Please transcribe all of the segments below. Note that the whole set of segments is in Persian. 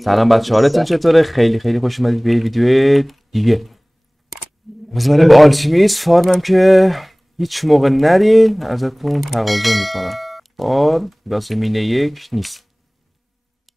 سلام بچه حالتون چطوره؟ خیلی خیلی خوش اومدید به یه ویدیو دیگه. باز برای به آلچیمیس فارمم که هیچ موقع نرین ازتون تقاضا می‌کنم. فار واسه مینه یک نیست.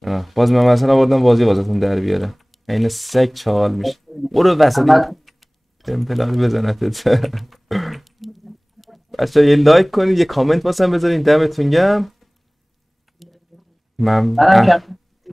آه، باز من مثلا آوردم بازی بازتون در بیاره. این سگ چال میشه. برو وسط این تمپلار بزنتت بچه یه لایک کنید یه کامنت باسم بذارین دمتون گم من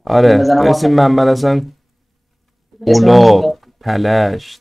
آره مثل. محمد اصلا اولاق پلشت.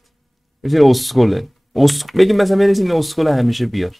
مثل اسکله. اس... بگیم مثلا برسیم این اسکل همیشه بیار.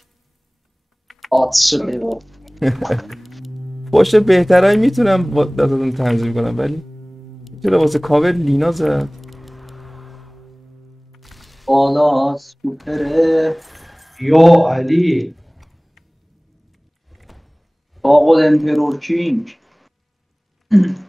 باشه بهترهایی می‌تونم با دستاتون تنظیم کنم ولی چرا واسه کاور لینا زد؟ بالا سوپره یا علی. باقل امپرور کینگ.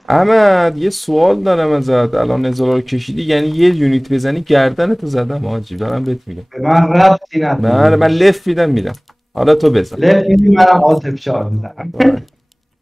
احمد یه سوال دارم ازت. الان نزالا رو کشیدی یعنی یه یونیت بزنی گردنتو زدم آجی دارم بهت میگم. من ربطی نداره. من من لف میدم میدم حالا تو بزن. لفت میدی منم آلت فشار می‌زنم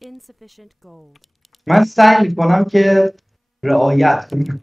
Insufficient gold. من سعی می‌کنم که رعایت کنم.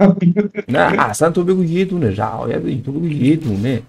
نه اصلا تو بگو یه دونه. رعایت این تو بگو یه دونه.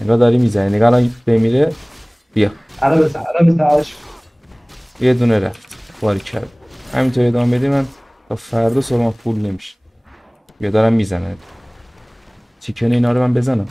نگاه داری می‌زنی. نگاه الان بمیره. بیا. آره بس آره بس آش یه دونه رفت. باری کرد. همینطور ادامه بدی من تا فردا سرما پول نمیشه. بیا دارم می‌زنه. چیکن اینا رو من بزنم.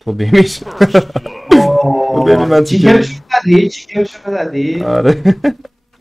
تو بمیش ببین من چیکن- زدی چیکرشو زدی آره.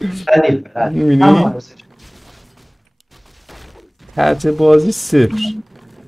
زدی زدی. می‌بینی؟ اما درستش. حت بازی صفر.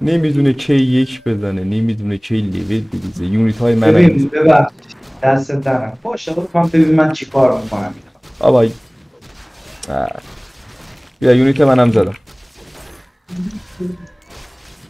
نمی‌دونه کی یک بزنه نمی‌دونه کی لیول بریزه. یونیت های من ببین ببخش دست درم باشه خب من ببین من چیکار می‌کنم؟ آه. بیا یونیت منم زدم.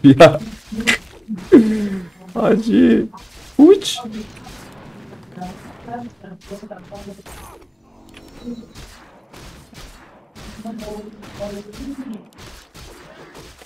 بیا. آجی اوچ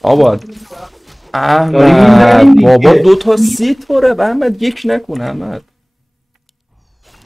آباد. احمد. بابا دو تا سه طوره احمد یک نکن احمد.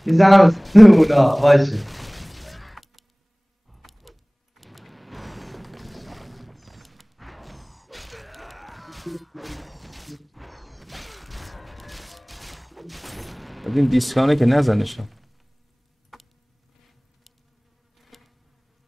می‌زنم اونا. باشه. این دیسکانه که نزنشم.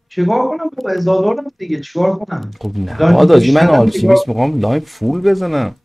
چیکار کنم؟ با ازادار دیگه. چیکار کنم؟ خب نه داداجی من نگاه- می‌خوام لاین فول بزنم.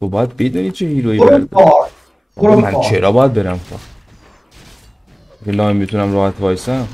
تو باید بدونی چه هیرویی برو من چرا باید برم فا که لاین می‌تونم راحت وایسم.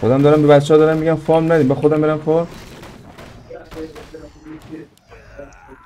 خودم دارم به بچه ها دارم میگم فام ندیم. با خودم برم فا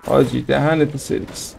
حاجی دهنت سرویس.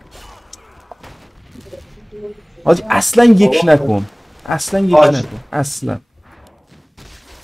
حاجی اصلا یک نکن. اصلا یک. نکن. اصلا.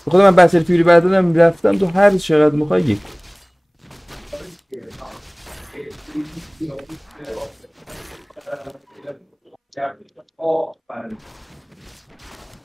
به خودم من بتل فیوری بردارم رفتم تو هر چقدر می‌خوای یک.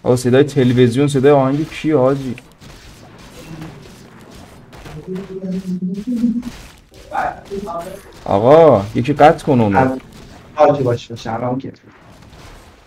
آقا صدای تلویزیون صدای آهنگ کیه حاجی؟ آقا یکی قطع کن اونو. حاجی باشه باشه. الان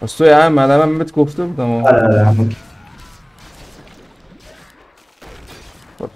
پس توی هم من بهت گفته بودم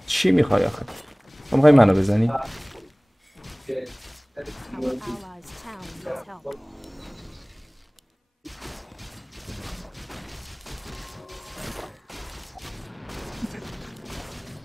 چی می‌خوای آخه تو می‌خوای منو بزنی.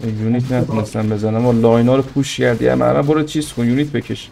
unit نتونستم بزنم و lane ا رو push کردی الان برو چیز کن unit بکش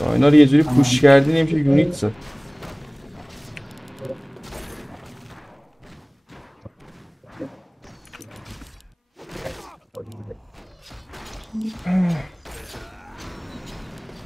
lane ا رو یه جوری push کردی نمیشه unit زد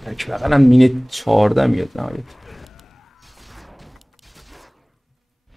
تک بقیل مینه 14 میاد نهایت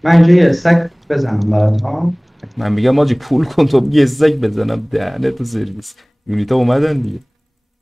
من اینجا یه سگ بزنم برات ها؟ من میگم ماجی پول کن تو یه زک بزنم دهنه تو سرویس. یونیت ها اومدن دیگه.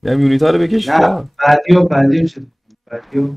میگم یونیت ها رو بکش نه. بعدی و بعدی و بعدی و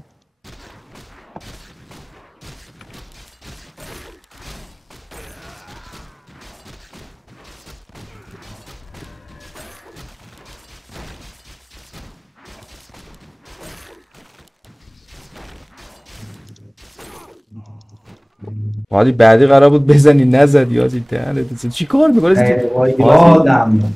ولی بعدی قرار بود بزنی نزدی آجی دهنت چی کار می‌کنه یادم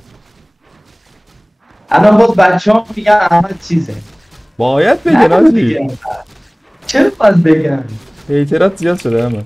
الان باز بچه ها میگن احمد چیزه. باید بگن آجی. چرا باید بگم هیترات زیاد شده همه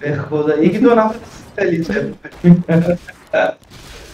به خدا یکی دو نفر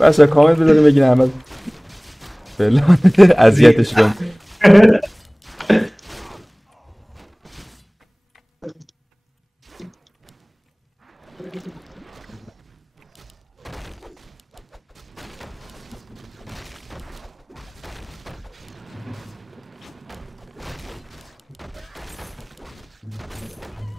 بچه کامنت بذاریم بگین احمد. فعلا اذیتش کن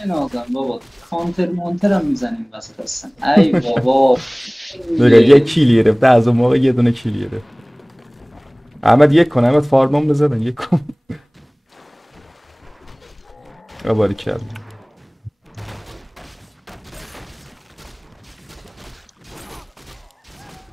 این آدم بابا کانتر مانتر هم می‌زنیم وسط هستن ای بابا. نگاه یه کیل گرفته از اون موقع یه دونه کیل گرفت. احمد یک کن. احمد فارمام بزنن یک کن. باری کرد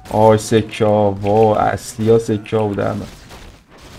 آی سکا وا اصلی ها سکا بوده احمد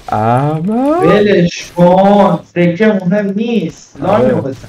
احمد! ولش کن. سکه مهم نیست. آره. رو بزن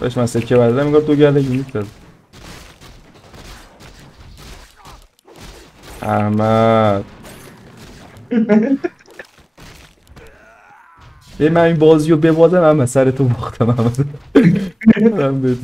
داشت من سکه بردم میگم دو گرده یونیت بزن احمد. به من این بازی رو ببازم اما سر تو باختم احمد. من بهت.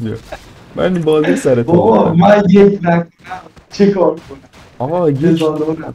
من این بازی سر تو بابا من یک نکنم چه کار کنم؟ آقا یک.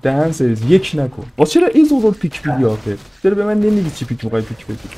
دهن سریز یک نکن واسه چرا این زور پیک میگی آخه؟ چرا به من نمیگی چی پیک می‌خوای پیک بدی؟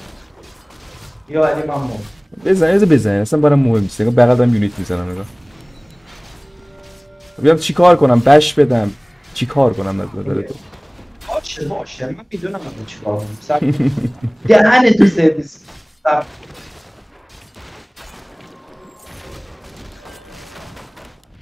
یا علی ممنون. بزن از بزن. اصلا برام مهم نیست. نگاه بغل دارم یونیت می‌زنم نگاه. بیام چی کار کنم؟ بش بدم. چی کار کنم؟ از نظر تو. باشه باشه. من می‌دونم من چی کار کنم. دهن تو سرویس. سب.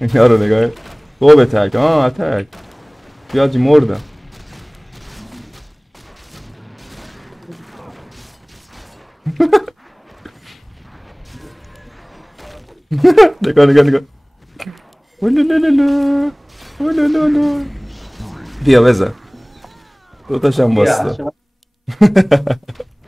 اینا رو نگاه. تو به تک آه تک بیاجی مردم. نگاه نگاه نگاه. بیا بزن دو تاشم باستا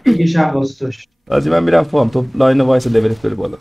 یکیشم باز توش حاجی من میرم farm تو lane وایس لولت بره بالا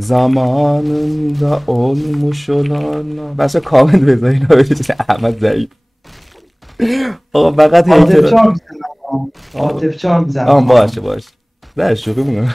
Zamanında olmuş olanlar بسا کامل بذارین ها بشین احمد ضعیف. آقا فقط هیتر آتف چار می‌زنم آم باشه باشه. نه شوخی می‌کنم.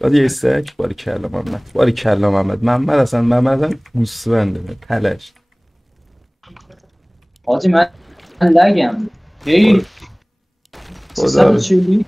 داد یه سک باری کلا محمد. باری کلا محمد. محمد اصلا محمد اصلا گوسفنده پلش آجی من لگم. هی 340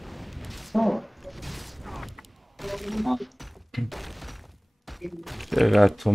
چقدر تو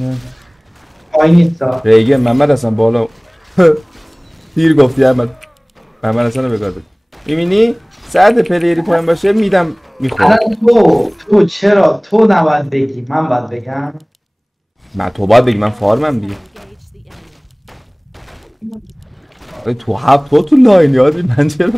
نه پایین نیست ها. ریگن محمد اصلا بالا. دیر گفتی احمد. محمد اصلا رو بگاه می‌بینی؟ ساعت پلیری پایین باشه میدم الان تو تو چرا؟ تو نباید بگی من باید بگم. من تو باید بگی. من فارمم دیگه. آره تو هفت تو تو لاین یادی من چرا؟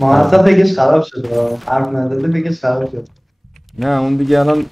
محسا بگش خراب شد. حرف نداده بگش خراب شد. نه اون دیگه الان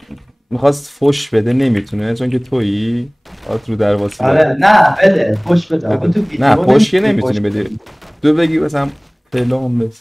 می‌خواست فش بده نمی‌تونه. چون که تویی؟ آت رو درواسی آره نه بده. پشت بده. ویدیو نه پشت که نمی‌تونی بدی. تو بگی مثلا needs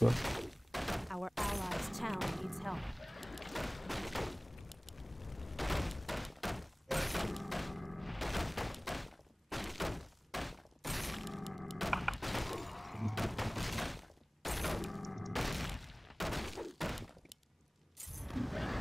help.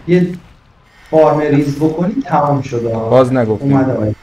یه فارم ریز بکنی تمام شده. باز نگفتیم اومده آقای.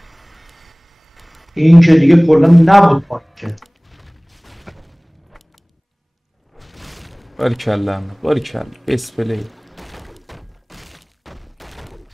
این که دیگه کلا نبود پایین که باریکلا باریکلا بیس پلی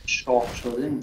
شاه شدیم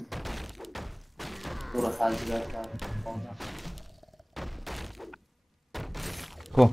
دور فضیلت خب.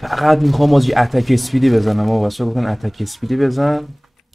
فقط می‌خوام از یه اتک اسپیدی بزنم. آقا بچه‌ها بکن اتک اسپیدی بزن.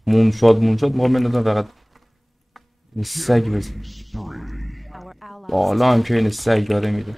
مونشاد مونشاد. ما بندازم فقط این سگ بزن. بالا هم که این سگ داره میده.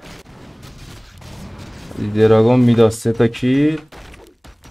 دراگون می‌داد. سه تا کیل.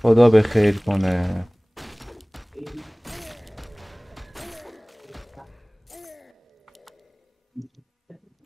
خدا به خیر کنه.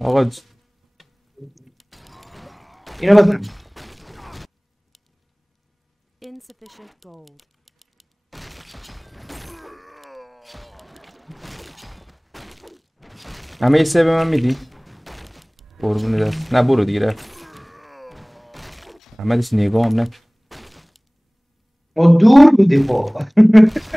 آقا ج- اینو بزن. Insufficient gold. همه یه سه به من میدی؟ قربون دست. نه برو دیگه رفت. احمدش نگاه هم نکن. ما دور بودیم خب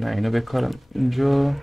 نه اینو بکارم اینجا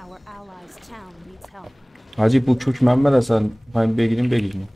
Our allies' town needs help. حاجی بوچوک محمد اصلا خواهیم بگیریم بگیریم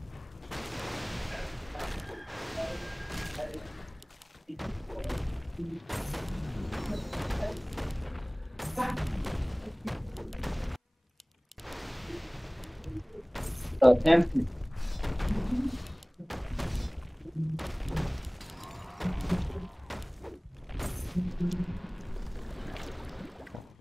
تاتم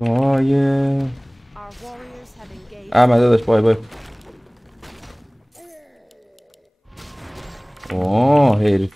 وای Our warriors have engaged. احمد داداش بای بای اوه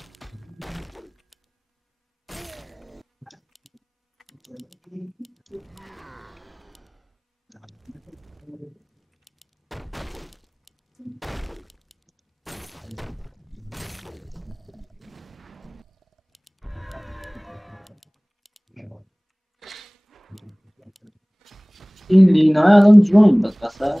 این لینا الان جوین داد وسط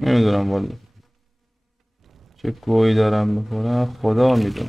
نمی‌دونم والا. چه گویی دارم می‌خورم خدا می‌دونم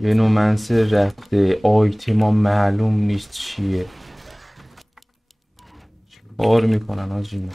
یه نومنسه رفته. آیتما معلوم نیست چیه. کار می‌کنن آجی؟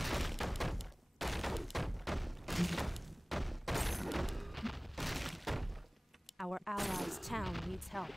Our allies' town needs help.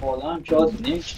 بالا هم که آتی نمیشه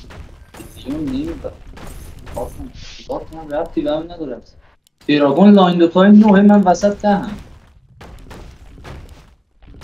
جون نمی‌داد رفتی به هم ندارم. دراگون لاین دو تایم نوه من وسط دهم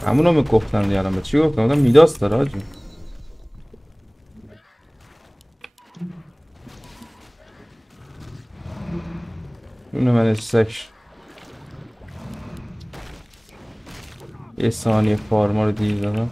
همونو می‌گفتم دیگه الان به چی گفتم گفتم میداس داره آجی. اونو من سکش. یه ثانیه فارما رو دیر دادم.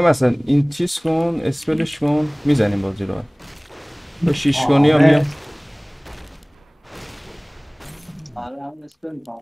من مثلا این چیز کن اسپلش کن می‌زنیم بازی رو. تو شیش کنی یا میام آره هم می‌کنم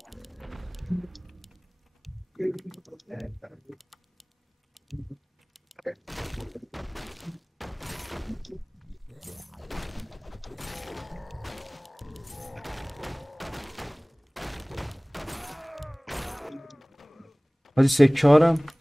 حاجی سکارم اگه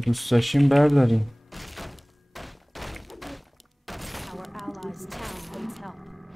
دوست داشتیم برداریم Our allies' town needs help. Our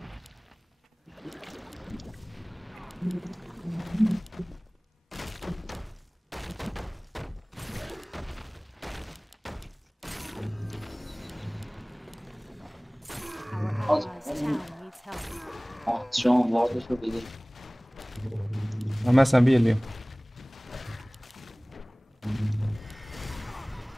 allies' town needs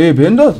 ای بنداز.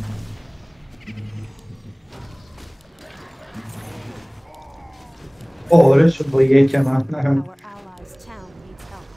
آره شد با یک من. Our allies' town needs help.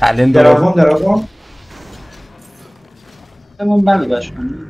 تلنت داره دراگون دراگون همون بله بش کنیم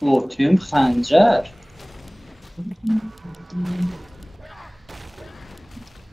اوه تیم خنجر.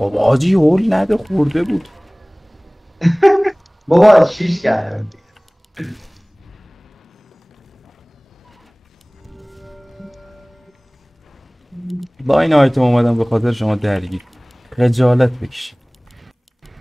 بابا حاجی هول نده خورده بود. بابا شیش کردم؟ با این آیتم اومدم به خاطر شما درگیر. خجالت بکشید.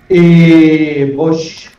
ای با شیش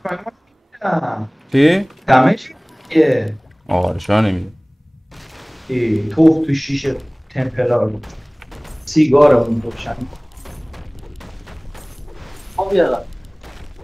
کردم چی؟ دمش یه آره شما نمیده ای توف تو شیش تمپلار بود سیگارمون روشن آب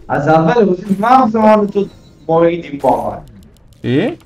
از اول بازی مغز ما رو تو ماییدیم با من چی؟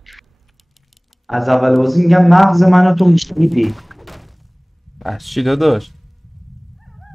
از اول بازی میگم مغز منو تو میدی بس چی داداش؟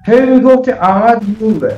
هی می‌گفتی احمد نوره.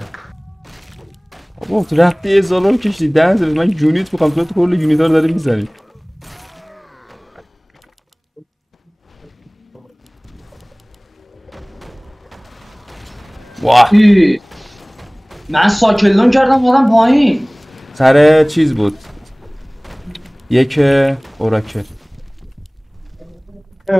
بابا تو رفتی یه زالار کشیدی دن من یونیت می‌خوام. تو تو کل یونیت رو داری می‌زنی واه ای، من ساکلدون کردم آدم پایین. سر چیز بود؟ یک اوراکل.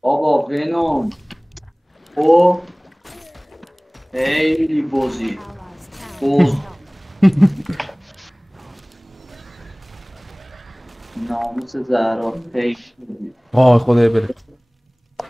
بابا ونوم او خیلی بزی. اوه needs help. ناموس زهرا خیلی. آه خدای بره.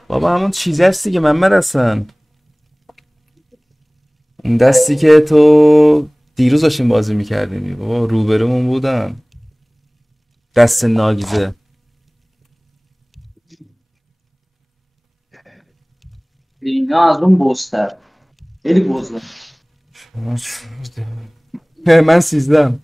بابا همون چیز هستی که من هستن اون دستی که تو دیروز داشتیم بازی می‌کردیم. بابا روبرومون بودن. دست ناگیزه. اینا از اون بزتر خیلی بزتر من سیزدم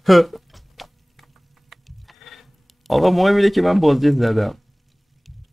آقا مهم اینه که من بازی زدم.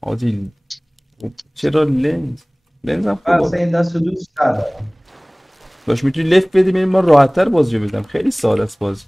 آجی چرا لنز؟ لنزم من خوب اصلا این دست دوست ندارم. باش می‌تونی لفت بدی ببین ما راحتتر بازی رو بدم خیلی ساده است بازی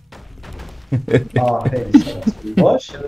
آه خیلی سخت. باشه.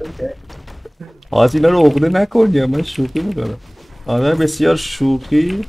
آج اینا رو عقده نکنی من شوخی می‌کنم آدم بسیار شوخی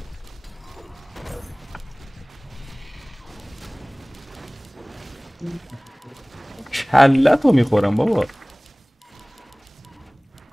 کلت رو می‌خورم بابا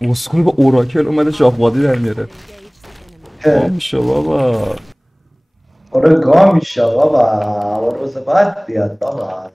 اسکول با اوراکل اومده شاهوادی در میاره. اه. میشه بابا برو گام میشه بابا و روز بعد بیاد بابا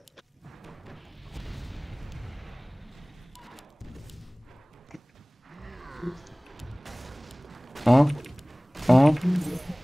آه آه.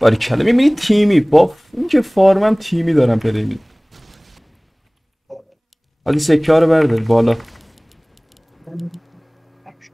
باریکلا می‌بینی تیمی. با این که فارمم تیمی دارم پلیمی حالی سکه ها رو بردار بالا.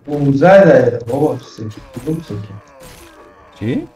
15 دقیقه بابا سکه کدوم سکه؟ چی؟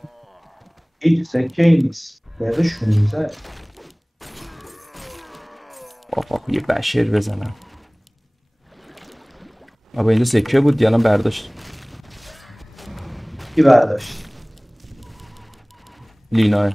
هیچ سکه ای نیست دقیقه 16 آخ آخ یه بشر بزنم آبا اینجا سکه بود دیگه الان برداشت کی برداشت لیناه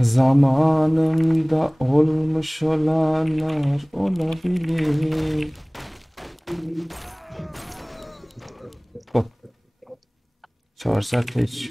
Zamanında olmuş olanlar olabilir. 400 HP.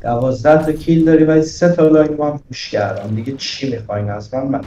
دوازده تا کیل داری ولی سه تا لاین من پوش کردم. دیگه چی می‌خواین؟ از من من.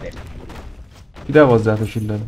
کی دوازده تا کیل داره؟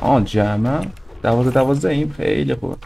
آه جمع. دوازده دوازده این خیلی خوبه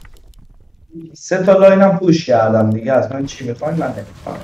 سه تا لاین هم پوش کردم دیگه. از من چی می‌خواین؟ من نمی‌خوام.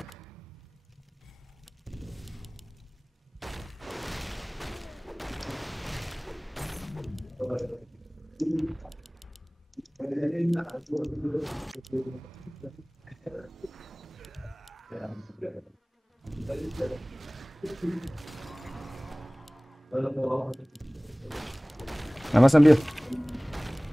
نه مثلا بیا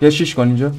بیا شیش کن اینجا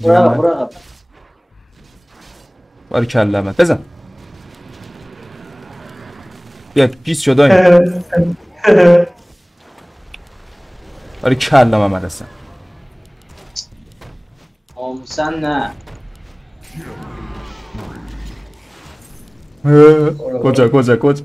برو برو عقب. باری کلمت بزن بیا پیس شد این آره کلا محمد حسن آموسن نه کجا کجا کجا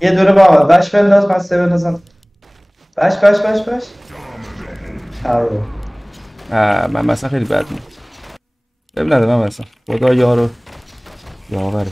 یه دوره با بش بنداز سه بندازم. بش بش بش بش. آره. آه، من مثلا خیلی بد بود ببین نده من مثلا. خدا یارو. یاوره.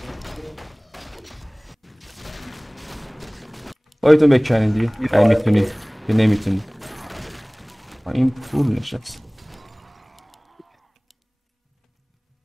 خواهیتون بکنین دیگه. اگه می‌تونید که نمی‌تونید این پول نشست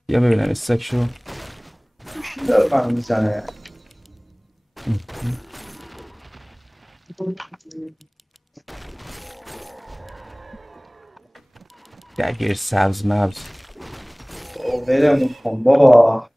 بیا ببینم استک شو کی داره منو می‌زنه دگر سبز مبز او برمون کن بابا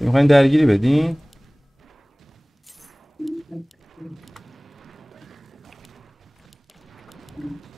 می‌خواین درگیری بدین؟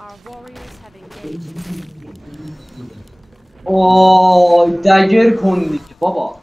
Our warriors have engaged. وای دگر کن دیگه بابا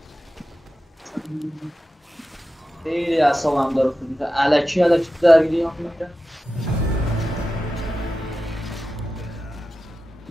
خیلی اصابم داره خود میشه علکی علکی درگیری هم می‌کنه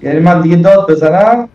یعنی من دیگه داد بزنم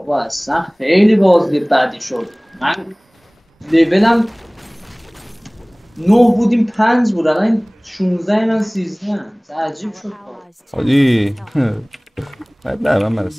بابا اصلا خیلی بازی بدی شد. من لیولم نه بودیم پنج بود. الان 16 من 13 عجیب شد. حالی باید نه من مرس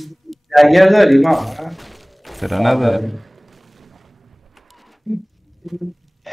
دگر داریم ها چرا نداره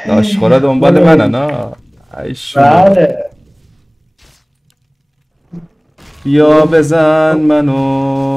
داشخورا دنبال ها ای شو. بله. بیا بزن منو.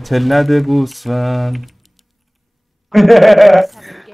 تل نده گوسفند.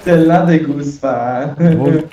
دل نده گوسفند.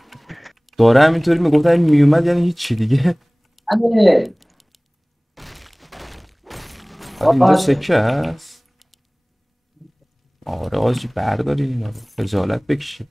داره همینطوری می‌گفت این میومد یعنی هیچی دیگه. بله آره اینجا سکه هست؟ آره آجی برداری اینا رو. خجالت بکشی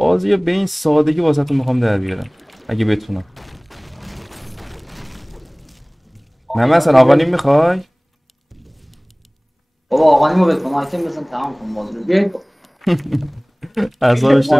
بازی به این سادگی واسهتون می‌خوام در بیارم. اگه بتونم. نه مثلا آقا نیم می‌خوای؟ بابا آقا نیمو بکن آیتم بزن تمام کن بازی رو. بیای عذابش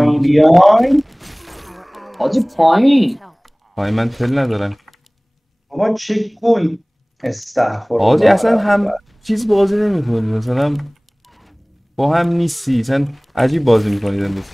حاجی allies have پایین. help. پای من تل ندارم. بابا چه گوی استغفر آجی. اصلا هم چیز بازی نمی‌کنی مثلا با هم نیستی. اصلا عجیب بازی می‌کنید امروز.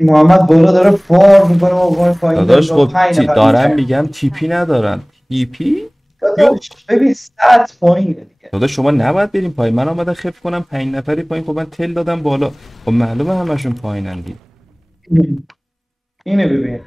محمد برو داره فار می‌کنه و وای پایین داداش خب تی- می‌زنه. میگم تیپی ندارن. تیپی داداش ببین صد پایینه دیگه. داداش شما نباید بریم پایین. من آمدم خف کنم پنج نفری پایین. خب من تل دادم بالا. خب معلومه همشون پایینن دیگه. اینه ببین.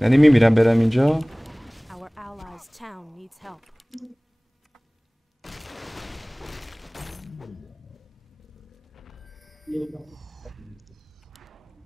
یعنی میمیرم برم اینجا؟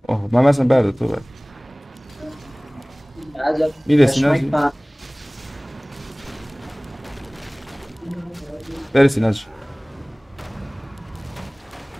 آه من مثلا برد تو عجب می‌رسی نازی؟ من. برسین از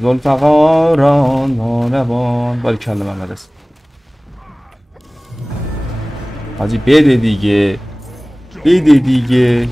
زلفقاران مانوان باری کل محمد است حاجی بده دیگه. بده دیگه.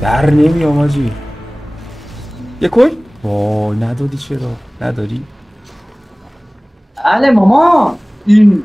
در نمیام حاجی. یه کوی؟ وای ندادی چرا؟ نداری؟ بله مامان این.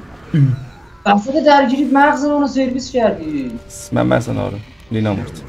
وسط درگیری مغز رو سرویس کردی. من مثلا آره. لینا مرد.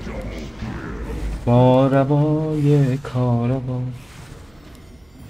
با روای کاروا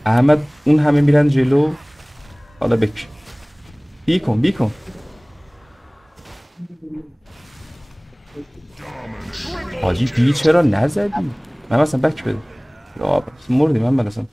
احمد اون همه میرن جلو. حالا بک بی کن بی کن. حاجی بی چرا نزدی؟ من مثلا بک بده. یا بس مردی من من اصلا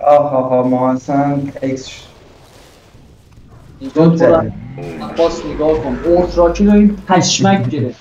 آه آه آه محسن ایکس شد. اینجا تو عباس نگاه کن. اورتراکی رو این پشمک گرفت.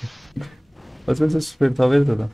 بس مثل سوپر تاور دادم.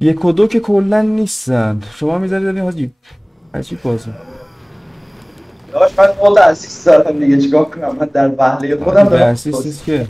یک و دو که کلا نیستن. شما می‌ذاری دارین حاجی. عجیب بازی داشت من خود اسیست دارم دیگه. چیکار کنم؟ من در وهله خودم به دارم اسیست نیست که.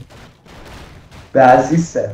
به اسیسته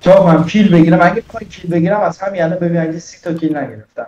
چون من کیل بگیرم. اگه بخوای کیل بگیرم از همین الان ببین اگه سی تا کیل نگرفتم.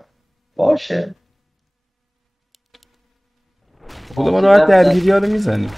باشه. خود ما راحت درگیری ها رو می‌زنیم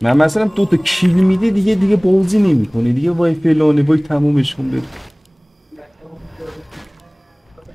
من مثلا دو تا کیل میدی دیگه دیگه بازی نمی‌کنی دیگه وای فلانه وای تمومش کن بره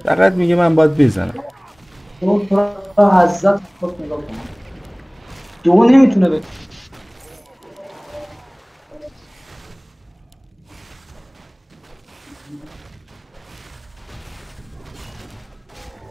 فقط میگه من باید بزنم. تو تو را حضرت خود نگاه کن دو نمی‌تونه بگه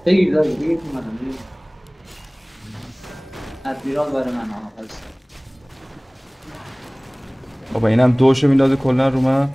بگیر داری بگیر تو منم بگیر ادمیرال برای من آها هست بابا اینم دوشو میندازه کلا رو من.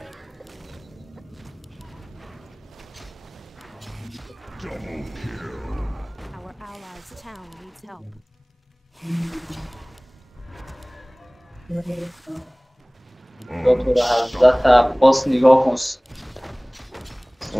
را حضرت عباس نگاه کن.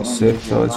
سه تا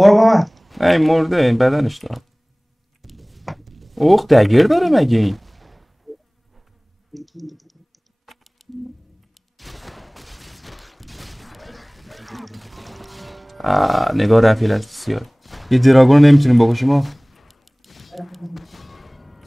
برو با من نه این مرده این بدنش داره اوه دگر داره مگه این؟ آه نگاه رفیل از سیار یه دراگون رو نمی‌تونیم بکشیم ما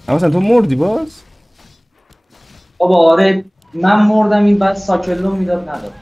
اما تو مردی باز؟ بابا آره من مردم این بعد ساکلو می‌داد نداد.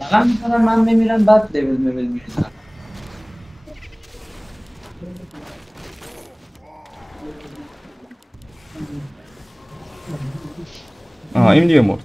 فقط می‌کنم من بمیرم بعد لول مول میریزم آها این دیگه مرد.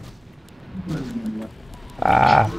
آه.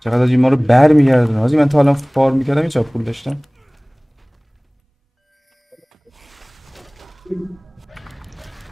چقدر حاجی ما رو بر میگردن حاجی من تا الان فار می‌کردم این پول داشتم؟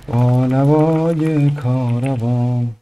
با نوای کاروان.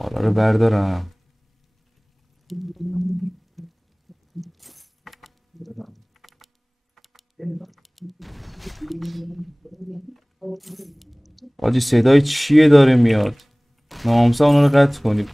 حالا رو بردارم. حاجی صدای چیه داره میاد؟ نامسا اونا رو قطع کنید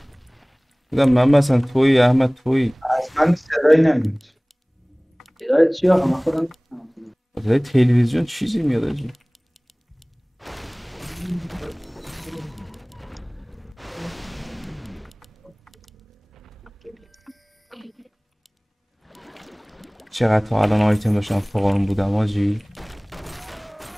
بودم من مثلا توی احمد توی. من صدایی نمیاد. اداره چی آقا؟ من خودم صدای تلویزیون چیزی میاد حاجی چقدر تا الان آیتم داشتم فقارون بودم حاجی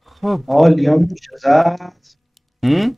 خب. آه لیون میشه زد هم؟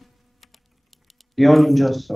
لیون اینجاست.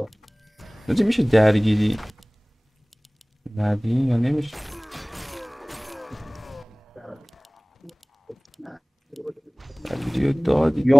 حاجی میشه درگیری؟ ندی یا نمیشه؟ درگیری دادی. یا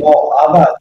ابد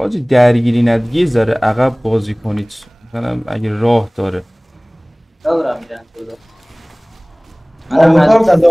حاجی درگیری ندی یه ذره عقب بازی کنید. مثلا اگه راه داره. ندارم میرن خدا. زده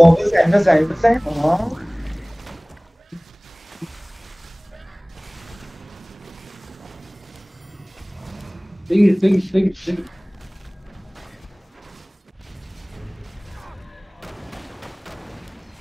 بگیر بگیر بگیر بگیر.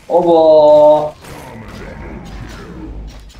بابا.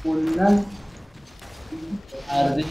کلا ارزش.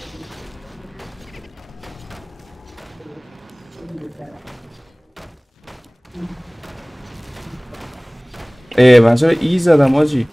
ای من چرا ای زدم حاجی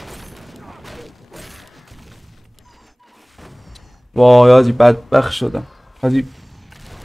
وای حاجی بدبخ شدم. این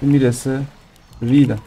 می‌رسه؟ ریدم.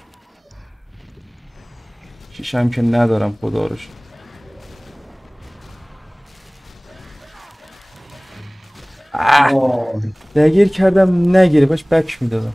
شیشم که ندارم خدا رو شکر. آه. دگیر کردم نگیره باش بک می‌دادم.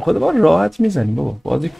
خود ما راحت می‌زنیم بابا بازی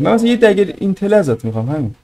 من مثلا یه دگیر اینتل ازت می‌خوام همین.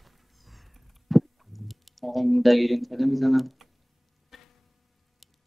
آقا این دگیر این تله می‌زنم.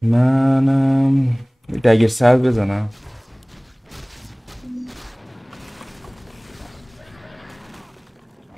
منم دگیر سر بزنم.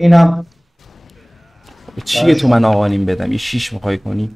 اینم چیه تو من آقانیم بدم؟ یه شیش می‌خوای کنی.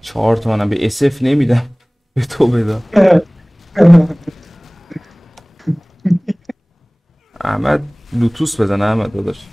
چهار تومنم به اسف نمیدم. به تو بدم. احمد لوتوس بزن احمد داداش.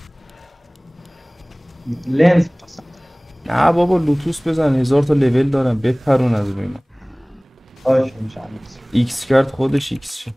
لنز. نه بابا لوتوس بزن. هزار تا لول دارم. بپرون از روی من ایکس کرد خودش ایکس شه.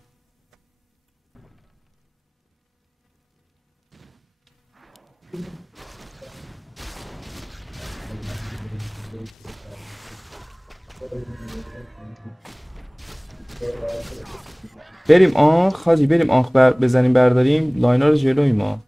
بریم آنخ حاجی بریم آنخ بر... بزنیم برداریم لاینا رو جلوی ما.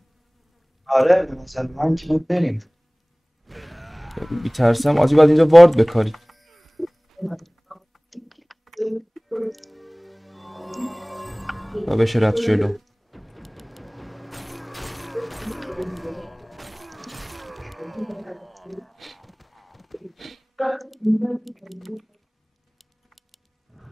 آره مثلا من که بود بریم. بیترسم. آجی باید اینجا وارد بکاری. و بشه رفت جلو.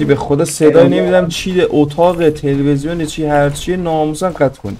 حاجی به خدا صدای نمیدم چی اتاق تلویزیون چی هر چی ناموسن قطع کن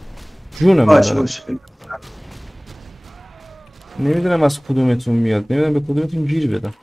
جون من نمی‌دونم از کدومتون میاد. نمی‌دونم به کدومتون گیر بدم.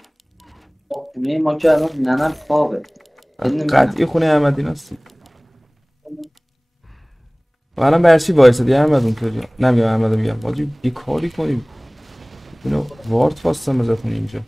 خونه ما که الان ننم خوابه. قطعی خونه احمدین هستی و الان برچی وایسادی احمد اونطوری. نمیگم احمد رو میگم. حاجی یه کاری کنیم. اینو وارد خواستم ازتون اینجا.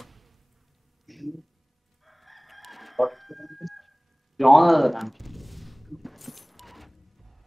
جان ندارم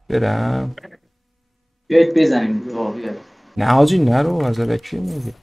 برم. بیایید بزنیم. نه حاجی نرو از الکی میگه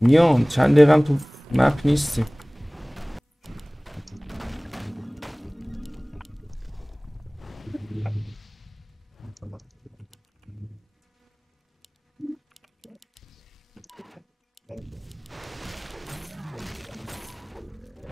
میام چند دقیقه تو مپ نیستیم.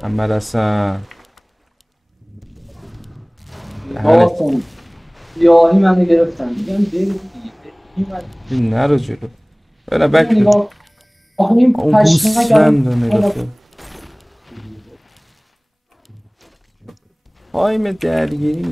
محمد حسن. آقا کن یاهی منو گرفتن میگم دیگه من- نرو جلو. بله بک آخه این پشمک رو کن. تایم درگیری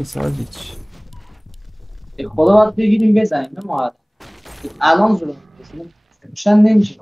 چی. به خدا باید بگیریم بزنیم نه ما. الان زور شن نمیشه.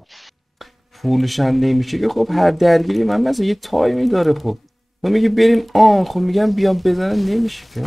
هم نمیشه که خب هر درگیری من مثلا یه تایمی داره خب. تو میگی بریم آن. خب میگم بیام بزنن نمیشه که.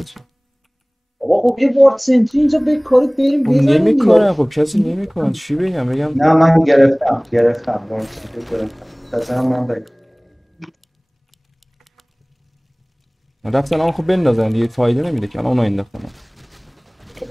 بابا خب یه وارد سنتری اینجا به کارت بریم خب بزنیم نمی‌کنن خب کسی نمی‌کنن چی بگم؟ بگم نه من گرفتم گرفتم. وارسیتی گرفتم. بزنم من بگم. رفتن آن خب بندازن دیگه. فایده نمیده که. الان اونو انداختن.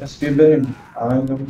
اسپی بریم. الان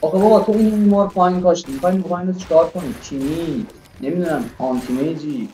آخه بابا تو این ما رو پایین کاشتی می‌خوایم پایین رو چیکار کنیم چینی؟ نمی‌دونم آنتی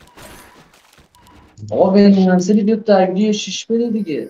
به منسلی بیاد درگیری شیش بده دیگه.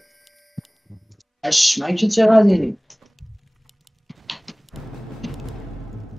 اشمک چقدر یعنی؟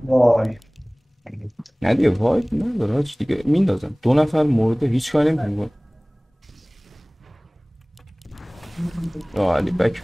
وای. نه دیگه وای نداره حاجی دیگه. میندازن دو نفر مرده هیچ کاری نمی‌کنه آه علی بک.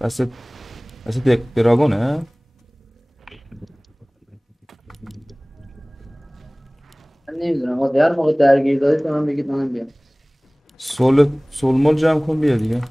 بس بس دراگونه؟ من نمی‌دونم. آقا در موقع درگیری دارید به من بگید منم بیام. سول سولمال جمع کن بیا دیگه.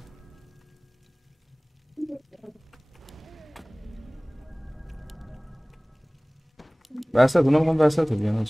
وسط اونا می‌خوام وسط رو بیان.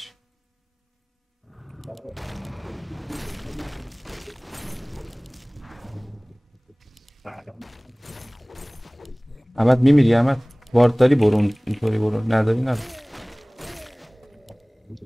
احمد میمیری؟ احمد وارد داری؟ برو اون- اینطوری برو. نداری؟ نداری.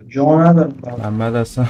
جا ندارم. محمد اصلا.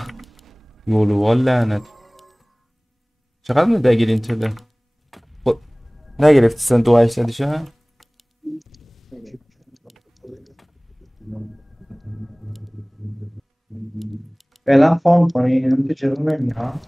یولوال لعنت. چقدر اگر این تله؟ خب نگرفتی سن دو هشتادیش ها؟ فعلا فارم کنی اینم که جلو نمیاد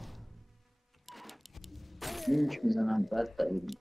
لینک می‌زنم بعد دارید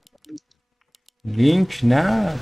لینک نه.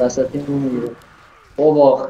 وسطی می‌گیره. بابا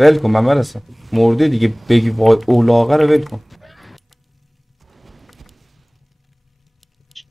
ول کن محمد اصلا مرده دیگه بگی وای اولاغه رو ول کن.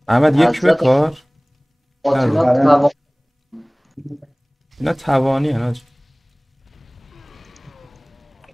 احمد یک آره. توا اینا توانی هن حاجی.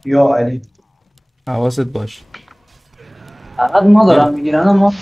یا علی. حواست باش. فقط ما دارم می‌گیرن ما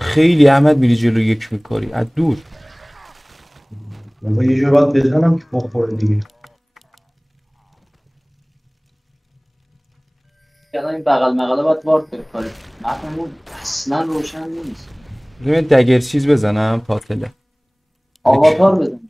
خیلی احمد میری جلو یک میکاری از دور. با یه جور باید بزنم که بخوره دیگه. الان این بغل مقاله باید وارد بکاری مفهمون اصلا روشن نیست. ببین دگر چیز بزنم پاتله. آواتار بزن.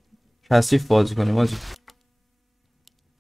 کثیف بازی کنیم آجی.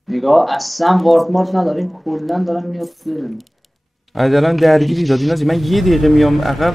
نگاه اصلا وارد مارد نداریم کلا دارم میاد بیرون از الان درگیری دادی نازی من یه دقیقه میام عقب.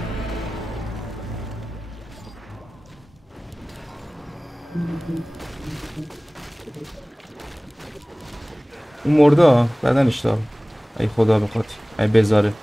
اون مرده ها بدنش دار. ای خدا بخواد ای بذاره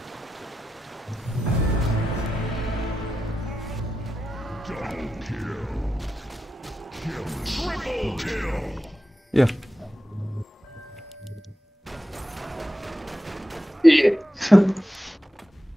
یا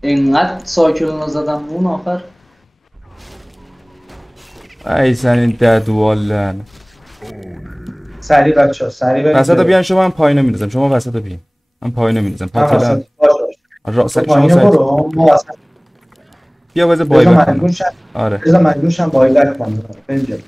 اینقدر سایکل رو زدم اون آخر ای زنین دد والن سریع بچه ها سریع بریم وسط. بیان شما من پایینو میندازم شما وسط بیان من وسط- باشه، باشه. را سر شما سر بیا بذار بای شم آره بذار مجبور شم بای بک کنم بریم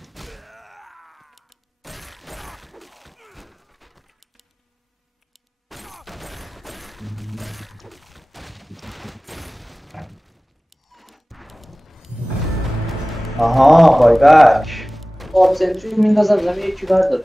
جلو. آها بای بک آب سنتری میندازم زمین یکی برداره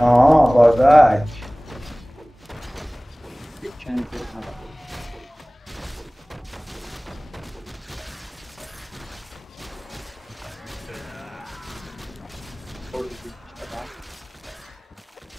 آها بای بک کمی پیش نبر.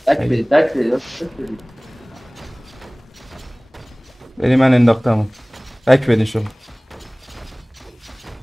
بک بدید بک بدید بک بدید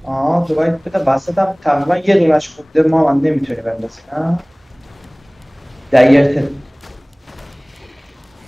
آها تو باید بده وسط هم تقریبا یه دونش خودده ما من نمی‌تونی بندازی نه؟ دایرت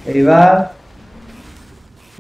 ایول.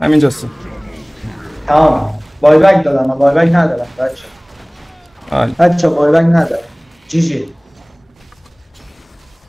همینجاست. تمام. بای بک دادم من بای بک ندارم بچه. آره. بچه بای بک ندارم. جی جی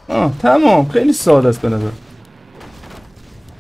آه تمام. خیلی ساده است به نظر.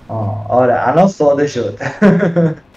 آه آره الان ساده شد.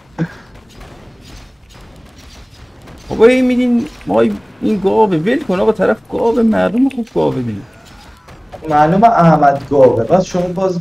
بابا این میدین ما این گاوه ول کن آقا طرف گاوه معلومه خوب گاوه دیگه معلومه احمد گاوه بس شما باز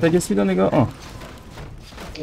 تا کسی رو نگاه آه.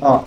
آه.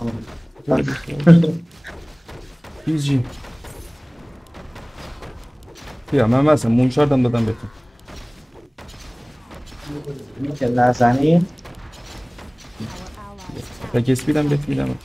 ایزی بیا من مثلا مونشاردم دادم بهتون. این که نزنیم. تا کسی بیدم بهت میدم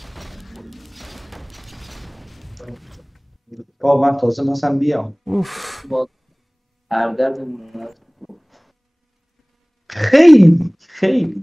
با من تازه مثلا بیام. اوف. با هر درد خیلی خیلی.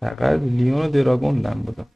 فقط لیون و دراگون لم بودم.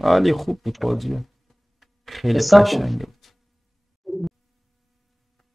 عالی خوب بود بازی. خیلی. قشنگه بود.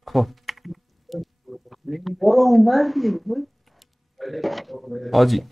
خب. برو دیگه. حاجی.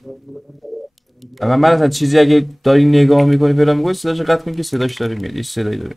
اما من اصلا چیزی اگه داری نگاه می‌کنی برام میگوی صداش قطع کن که صداش داره میاد یه صدایی داره.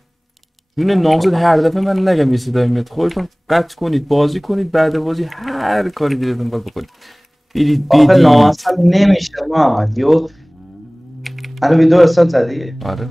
جون نامزد هر دفعه من نگم یه صدایی میاد. خودتون قطع کنید بازی کنید بعد بازی هر کاری دلتون خواست بکنید. برید آخه بدید نامصب نمیشه محمد یو الان ویدیو استاد زدی؟ آره.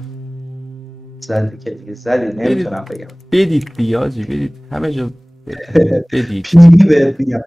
زدی که دیگه زدی نمی‌تونم بگم. بدید دیگه بدید همه جا بدید PV بهت میگم.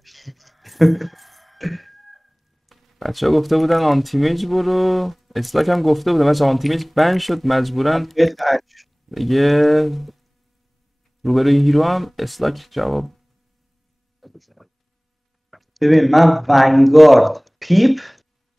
بچه ها گفته بودن Antimage برو. Slark هم گفته بودن مثلا Antimage ban شد. مجبورن. دیگه روبروی hero هم Slark جواب. ببین من Vanguard Pipe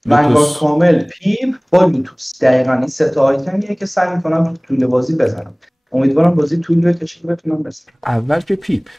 Vanguard. کامل Pipe. با لوتوس. دقیقا این سه تا آیتمیه که سعی می‌کنم تو طول بازی بزنم. امیدوارم بازی طول بکشه که بتونم بزنم. اول که پیپ.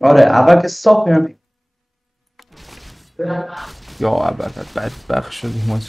آره اول که صاف میرم پیپ. یا اول بدبخ شدیم حاجی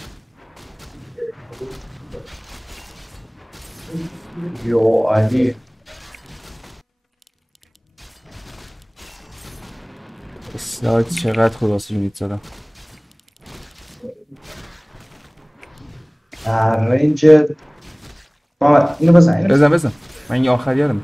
یو علی. اسلاید چقدر خلاصی رو زدم؟ در رنج اینو بزن بزن بزن. من یه آخری رو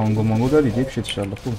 مانگو مانگو دارید یک شد شالله خوب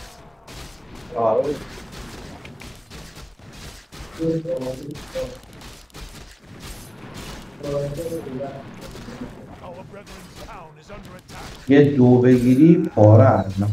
یه دو بگیری پاره از من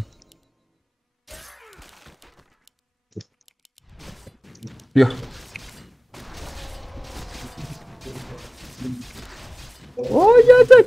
بیا. آه یادت.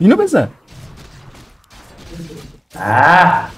اینو بزن. آه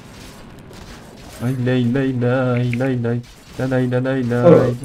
ای لای لای لای لای لای لای لای لای لای برو. لای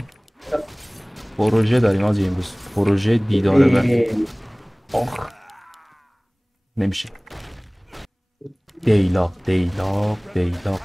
پروژه داریم آجی امروز پروژه دیداره بر آخ نمیشه دیلاق دیلاق دیلاق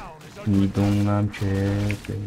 می‌دونم که دیلاق.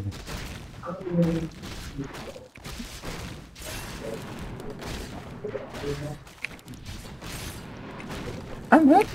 احمد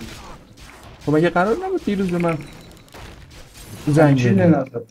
خب مگه قرار نبود دیروز به من زنگ؟ ننازم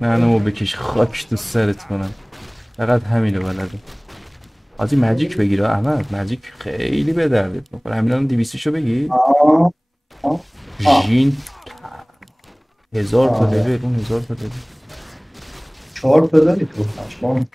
منو بکش. خاک تو سرت کنم. فقط همینو بلدم آزی مجیک بگیر احمد. مجیک خیلی به دردت می‌خوره. همین الان دیویستیشو بگیر. آه آه. ژین هزار تا. لول اون هزار تا لول چهار تا داری تو؟ پشمان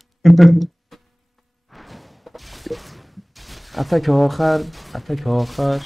اتک آخر اتک آخر.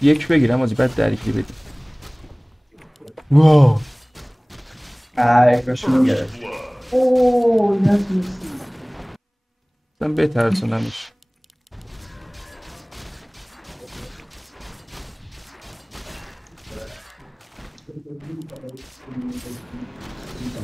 یک بگیرم آزی بعد درکی بدی. واو. ای کاشون گرفت اوه نتونستی من بترسونمش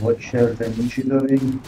ما چرزنی چی داریم؟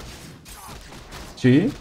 چی؟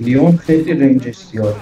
لیون خیلی رنج سیاره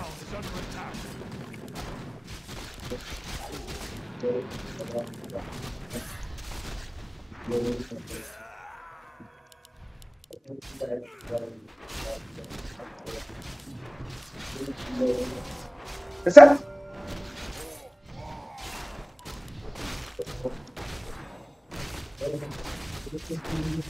Except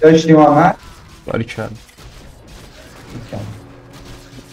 داشتیم آمد؟ باری کرد.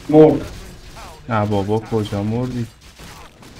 مرد. نه بابا کجا مردی؟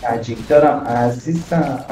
عجیب دارم عزیزم.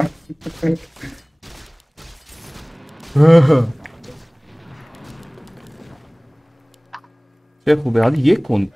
چه خوبه. حالا یک کن.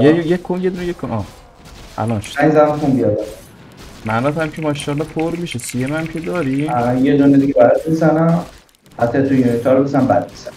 یه- یک کن یه دونه یک کن. آه. الان شد. خون بیاد منات هم که ماشاءالله پر میشه. سی ام هم که داری؟ الان یه دونه دیگه برات می‌زنم. حتی تو یونیت ها رو بزن بعد می‌زنم.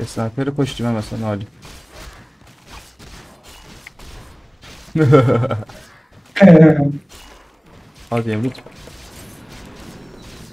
اسنایپر کشتی من مثلا عالی. عادی امروز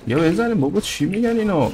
یا بزنیم بابا چی میگن اینا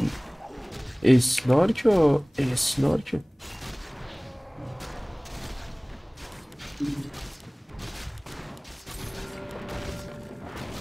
اسلار که اسلار که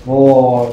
وای.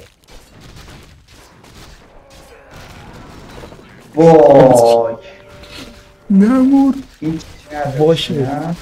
وای. نمور واشر.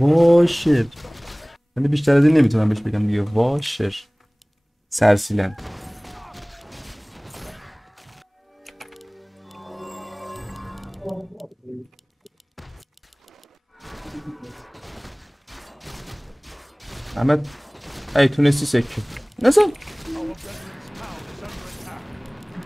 واشر. من بیشتر از این نمی‌تونم بهش بگم دیگه. واشر. سرسیلم احمد ای تونستی سکه. نزن.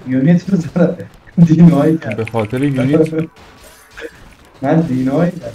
یونیت رو زدم دینایی کرد. به خاطر یونیت. من دینایی کرد.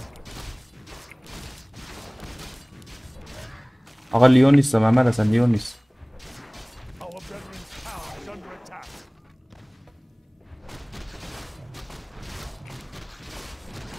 آقا لیون نیستم محمد اصلا لیون نیست.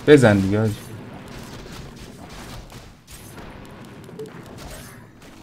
بزن دیگه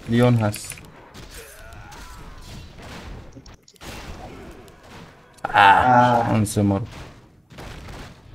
لیون هست. آه. انسه مرد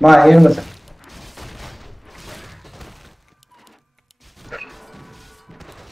ما این مثلا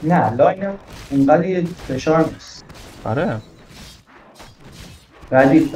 نه لاینم اونقدر فشار نیست. آره. ولی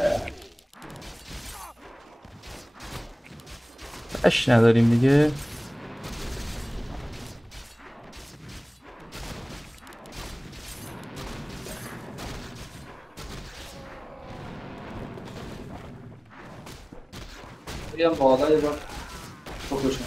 اش نداریم دیگه. بیام بالا یه بار بکشم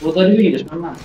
تو داری بگیرش من من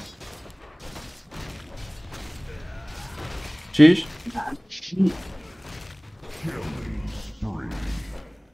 چیش؟ من چی؟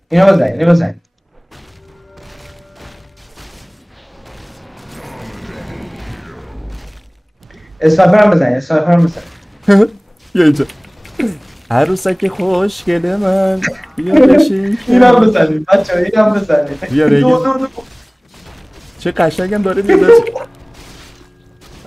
اینو بزن اینو بزن اسنایپر هم بزن اسنایپر هم بزن بیا اینجا عروسک خوشگل من. بیا بشین اینم بزنیم بچه ها اینم بزنیم. بیا ریگی. دو دو دو. چه قشنگم داره میاد.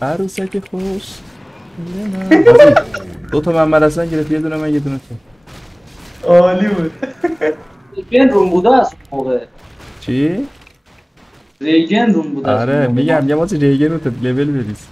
عروسک خوش من. دو تا محمد حسن گرفت یه دونه من یه دونه تو. عالی بود. ریگن روم بوده از اون موقع. چی؟ ریگن روم بوده از آره اون موقع. میگم یه مازی ریگن رو تا لول بریز.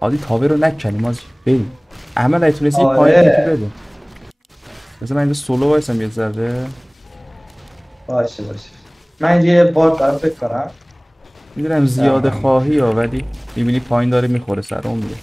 عادی تابه رو نکنی مازی بریم. احمد اگه تونستی آره. پایین یکی بده. مثلا من اینجا سولو وایسم یه ذره. باشه باشه. من اینجا یه بار برای فکر کنم. می‌دونم زیاده آه. خواهی ها ولی می‌بینی پایین داره می‌خوره سر اون میره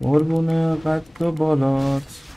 قربونه قد و بالات.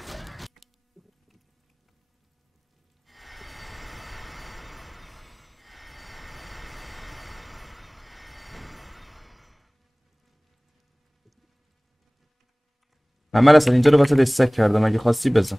محمد اصلا اینجا رو واسه استک کردم اگه خواستی بزن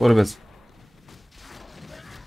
برو بزن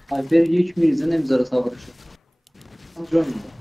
هایپر یک میریزه نمی‌ذاره من میدم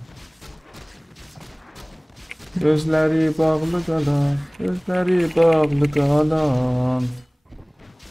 Gözleri bağlı qalan, gözləri bağlı qalan.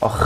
Ax,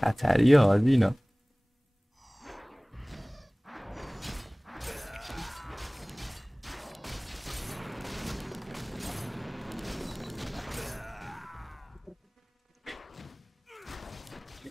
xətəri adi اینا.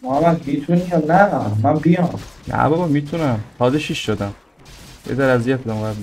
محمد می‌تونی یا نه؟ من بیام. نه بابا می‌تونم. تازه شیش شدم. یه ذره اذیت بودم قبل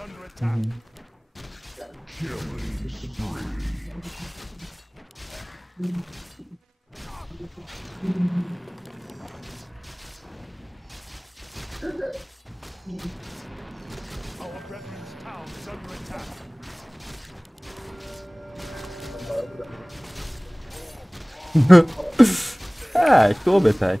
تک تو به تک.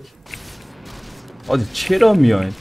آدی چرا میاین؟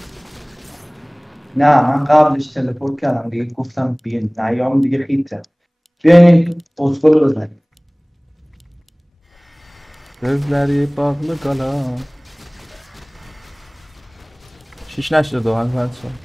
نه من قبلش تلپورت کردم دیگه گفتم بیاین نیام دیگه خیته بیاین اسکل رو بزنیم Gözləri bağlı qalan. شیش نشده دو هم فرد شد.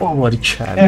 آواری کرد.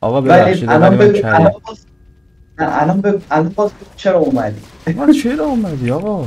آقا ببخشید ولی من کردم. الان نه الان بگو الان باز بگو چرا اومدی؟ ما چرا اومدی آقا؟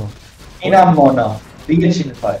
اینم مانا. دیگه چی می‌خوای؟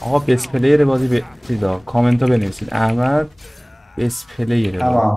آقا بس پلیر بازی به چیزا کامنت ها بنویسید. احمد بس پلیر تمام.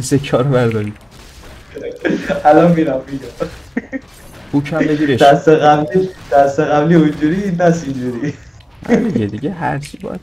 سکه رو بردارید الان میرم میگم. بوک هم بگیرش دست قبلی دست قبلی اونجوری این دست اینجوری. دیگه دیگه هر چی باید.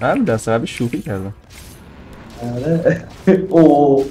من دست قبلی شوخی کردم. آره او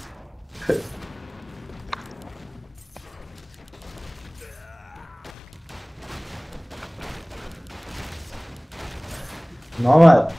محمد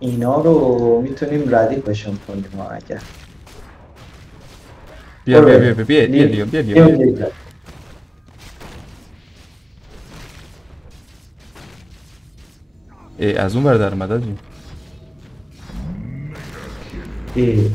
اینا رو می‌تونیم بشون کنیم ما اگر بیا بیا. بیا بیا بیا بیا بیا بیا بیا. ای از اون ور در اومد آجی. ای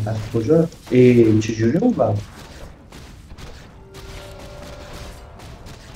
از کجا؟ ای چجوری اون بر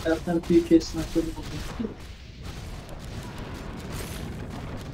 رفتم توی کیس نکنی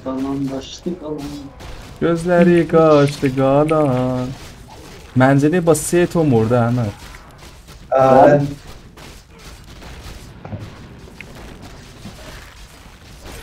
Kalan başlı kalan. gözleri kaçtı galan منزلی با سه تو مرده احمد.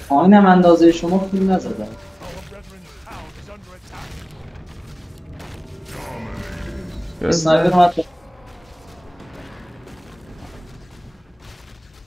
آینم اندازه شما فیلم نزدم اسنایپر اومد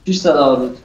پیش زد آرود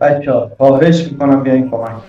بچه ها خواهش می‌کنم بیاین کمک.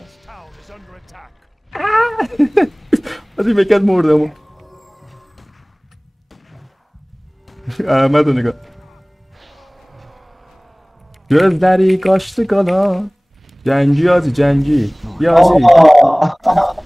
حاجی بکت مردم احمد رو نگاه gözleri kaçtı kala Yazı cengi Yazı آه.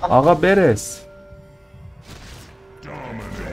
Ağa Beres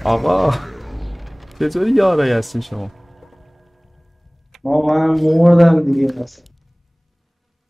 Ağa چطوری یارایی هستین شما؟ ما من مردم دیگه. مثلا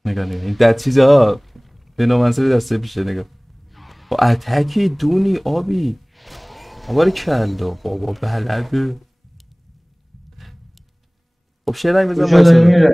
نگاه نگاه. این در چیزا به نومنصری دسته پیشه. نگاه. با اتکی دونی آبی. آباری کلا بابا بلده. خب چه رنگ بزن کجا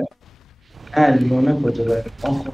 لیونه کجا داره؟ آه.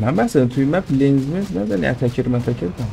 من مثلا توی مپ لنز منز نداری اتکر متکر کن.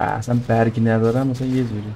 اصلا برگی ندارم مثلا یه جوری.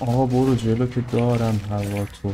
آقا برو جلو که دارم هوا تو.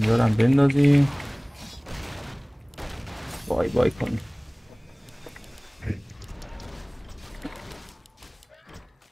دارم بندازیم. بای بای کنیم.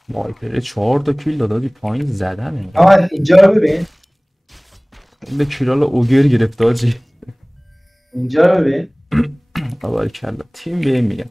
وایپر چهار تا کیل داد آجی پایین زدن آه اینجا رو ببین. این کیرال اوگر گرفت آجی. اینجا رو ببین. آباری کلا تیم به میگم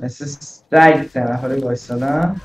مثل سگ سه نفره وایستادم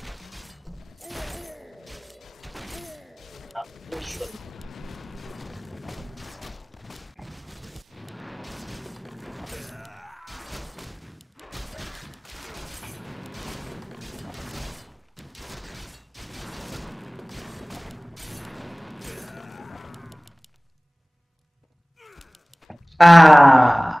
آه.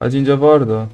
آجی اینجا واردا.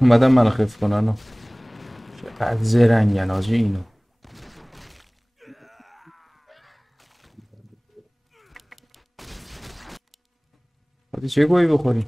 اومدم منو خف کنن چقدر زرنگن آجی اینو. چه گویی بخوریم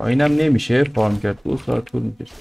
اینم نمیشه فارم کرد. دو ساعت طول می‌کشه.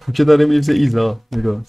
پوکه داره می‌رسه ایزا. نگاه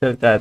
چقدر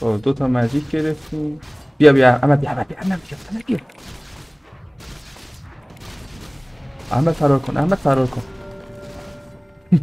خب دو تا مجیک گرفتیم. بیا بیا. احمد بیا احمد بیا. احمد بیا. احمد بیا. احمد فرار کن احمد فرار کن.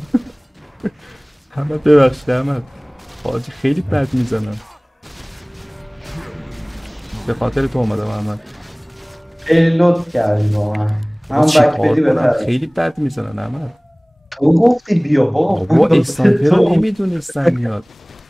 احمد ببخشید احمد. حاجی خیلی بد می‌زنم. به خاطر تو اومدم احمد. خیلی لطف کردی واقعا هم چی بک بدی خیلی بد می‌زنن احمد. تو گفتی بیا بابا. بابا اسنایپر رو تو- نمی‌دونستم میاد.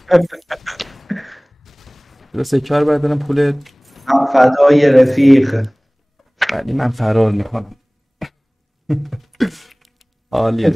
بذار سکر بردارم پول هم فدای رفیق. ولی من فرار می‌کنم. عالیه.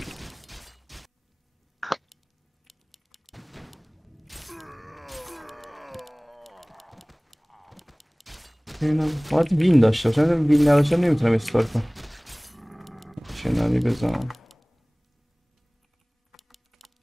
باید وین داشته باشم. وین نداشتم نمی‌تونم استار کنم. چنانی بزنم.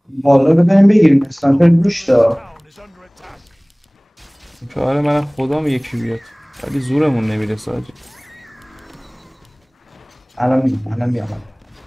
بالا ببینیم بگیریم. اسنایپر گوش دار. Attack. که آره من خدام یکی بیاد. ولی زورمون نمی‌رسه آجی الان میام الان میام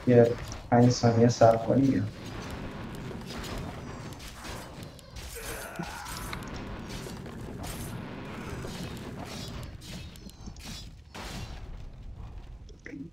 یه پنج ثانیه صبر کنی میام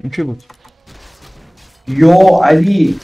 این کی بود؟ یو علی.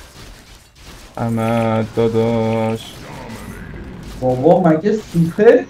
احمد داداش. بابا مگه سوپر؟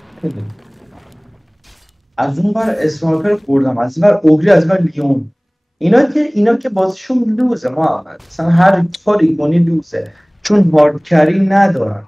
از اون بر اسنایپر خوردم از این بر اوگری از این بر لیون. اینا که اینا که بازشون لوزه محمد مثلا هر کاری کنی لوزه. چون هاردکری ندارن.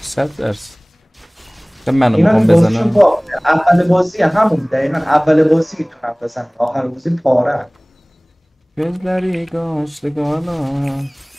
صد درصد. منو اینا می‌خوام بزنم. با اول بازی همون دقیقا اول بازی می‌تونن بزن آخر بازی پاره. Gözleri kaçtı kana.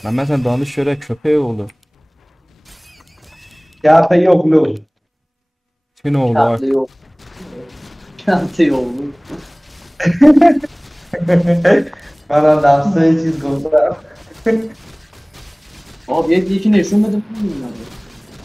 Mehmet sen danış şöyle köpeği oldu. گپ یغلو Kim oldu artık? Yok. Kente yolu. من هم نفسه یه چیز گفتم Abi یه یکی نشون بده ببینم.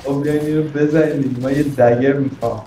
خب بیاین اینو بزنید ما یه دگر می‌خوام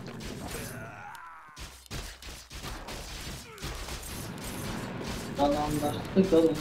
Kalan başta kalın.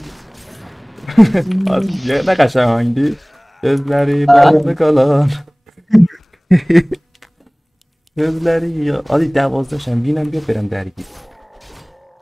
Az- Ya ne قشنگی Gözleri baktı kalan. Gözleri ya. Hadi دوازداشم وینم بیا برم درگیر.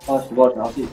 باش باش abi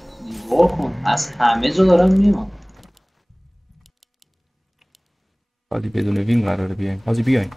نگاه کن. از همه جا دارم میام حالی بدون وین قراره بیایم. حاجی بیایم.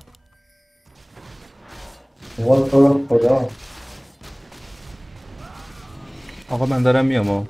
والله تو رو خدا. آقا من دارم میام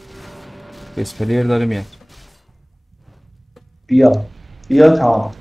best player داره میاد. بیا. بیا تمام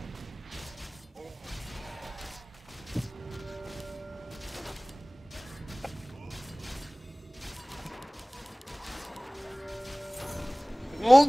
بابا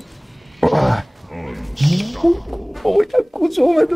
کجا اومد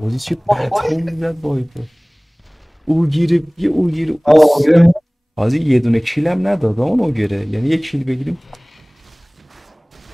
حاجی چه پتون می‌زد با ایتو او گیره یه او گیره آقا حاجی یه دونه کیلم نداد اون او گیره یعنی یه کیل بگیریم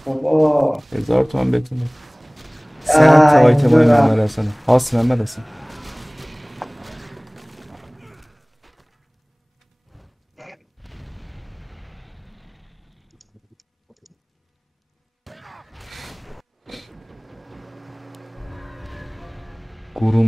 بابا هزار تومن بتونه آه، سه تا آیتم های اینجا. محمد حسنه حاس محمد حسن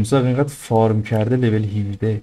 گرومزاق اینقدر فارم کرده لول 17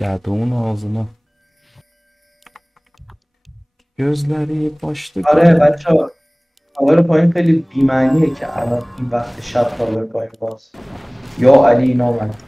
دده اون ağzına Gözleri başlı آره بچه ها پایین خیلی بیمعنیه که الان این وقت شب کاور پایین باز. یا علی اومد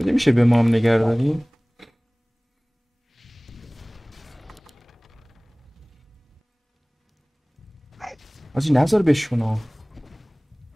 اگه میشه به ما هم نگرداریم حاجی نظر بشونا.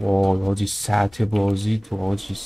وای حاجی سطح بازی تو حاجی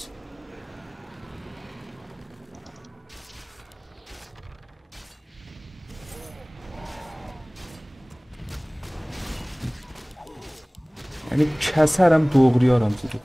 یعنی کسرم دوغریارم زده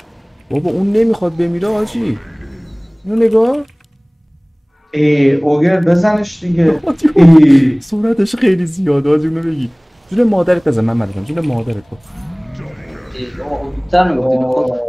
بابا اون نمی‌خواد بمیره حاجی اینو نگاه. ای اوگر بزنش دیگه. سرعتش خیلی زیاده حاجی اونو بگی. جون مادرت بزن من جان جون مادرت گفت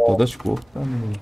داداش گفتم.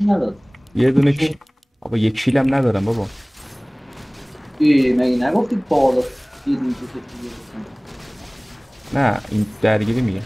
نداد. یه دونه کی بابا یک کیلم ندارم بابا. ای مگه نگفتی بالا. نه این درگیری میگه.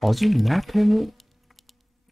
آجی مپمون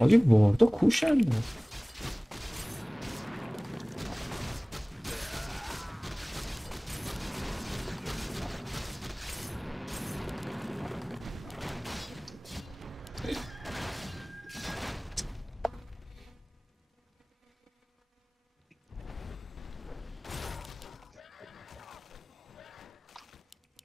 آجی واردا کوشنده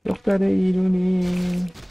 دختر ایرونی Mehmet Hasan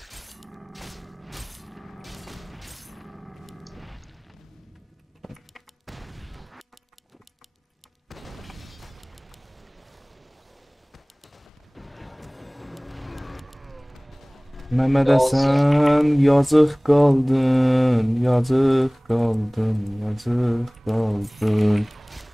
Məmmədəsən, yazıq qaldın, yazıq qaldın, yazıq qaldın.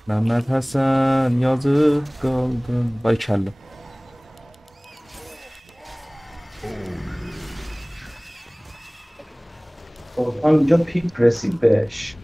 Məmməd Həsən, yazıq qaldın. Ay kəllə. Ortancı pick presi 5.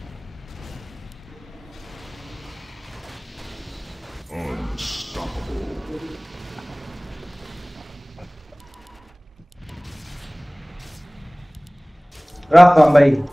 رفتم بعید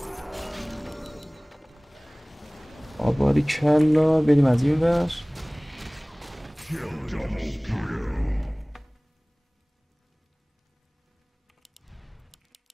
آباری کلا. بریم از این ور.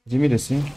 کجا می‌رسیم؟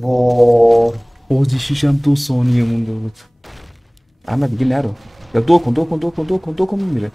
وای. بازی شیشم دو ثانیه مونده بود. اما دیگه نرو. یا دو کن دو کن دو کن دو کن دو کن میمیره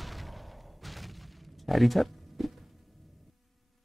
سریعتر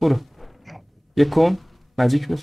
برو یک کن مجیک بس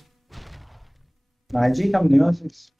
مجیک هم نیاز نیست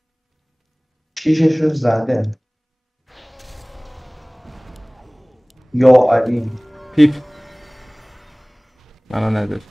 شیشش رو زده یا علی پیپ منو نداری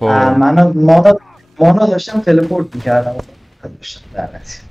منو مانا مانا داشتم تلپورت می‌کردم داشتم در نتیجه.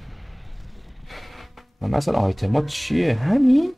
من مثلا آیتمات چیه؟ همین؟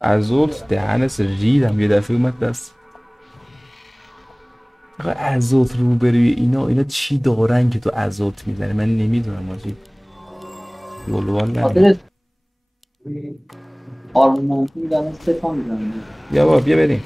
ازولت دهنس ریدم یه دفعه اومد دست. آقا ازولت روبروی اینا اینا چی دارن که تو ازولت می‌زنی؟ من نمی‌دونم آجی. لولوال نه. آرمون منفی دارن سه تا بیا بابا بیا بریم.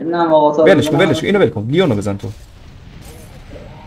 نه آقا ولش کن ولش کن. اینو ول کن. لیونو بزن تو.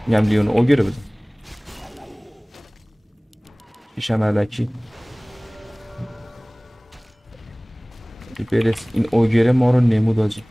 میگم لیونو اوگر رو بزن. پیشم علکی برس این اوگره ما رو نمود آجی.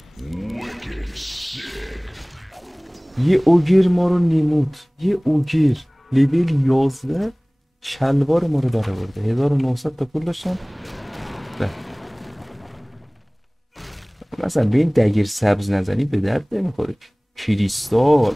یه اوگر ما رو نمود. یه اوگر لیویل 11 شلوار ما رو در آورده 1900 تا پول داشتم ده. مثلا به این دگیر سبز نزنی به درد نمی‌خوره. کریستال.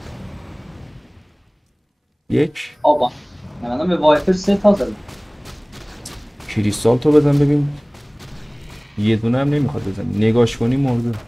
یک. آبا من به وایپر سه تا زدم. کریستال تو بزن ببین. یه دونه هم نمی‌خواد بزن نگاش کنی مرده.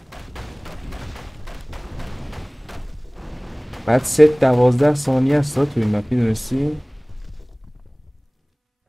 بعد سه دوازده ثانیه است تا توی مپ می‌دونستی؟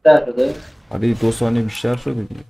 در شده؟ آره دو ثانیه بیشتر شده دیگه.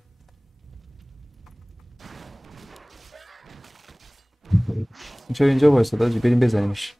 این چرا اینجا وایساد حاجی بریم بزنیمش.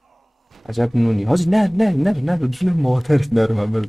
عجب نونی. حاجی نه نه نه نه نه جون مادرت نرو محمد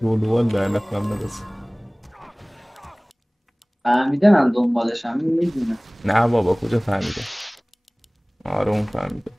رولوال لعنت محمد است فهمیده من دنبالشم می‌دونه. نه بابا کجا فهمیده؟ آره اون فهمیده.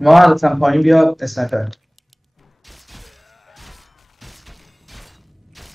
ما حالتم پایین بیا اسنپر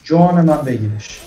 جان من بگیرش.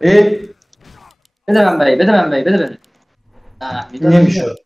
ای. بده من بایی بده من بایی بده بده نمی‌شد.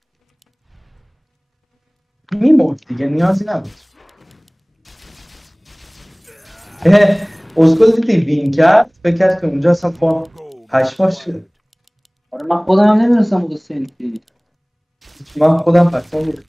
میمرد دیگه نیازی نبود. اه، اسکل دیدی؟ بین کرد فکر کرد که اونجا اصلا پا پشماش شد. آره من خودم هم نمی‌رسم بود سنتی من خودم پشمام بود.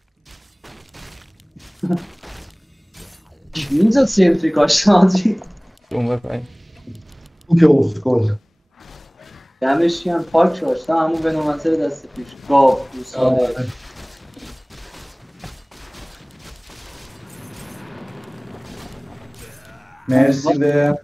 اینجا سنتری کاشتم آجی. اون ور پایین. او که اسکل. دمش هم پاک داشتم همون به نومنسر دست پیش. گاو دوستانه مرسی به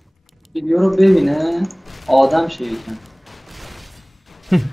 ویدیو رو ببینه آدم شیکن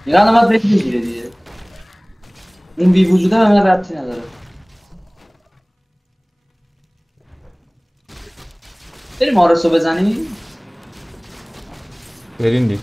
این الان باید بهت بگیره دیگه. اون بی وجوده به من ربطی نداره. بریم آرسو بزنیم. برین دی.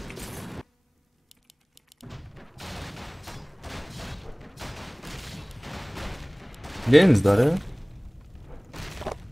لنز داره؟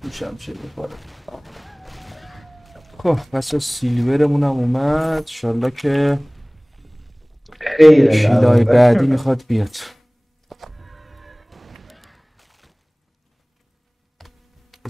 میشم چه بخوره خب بچه سیلورمون هم اومد. انشالله که شیلای بعدی می‌خواد بیاد.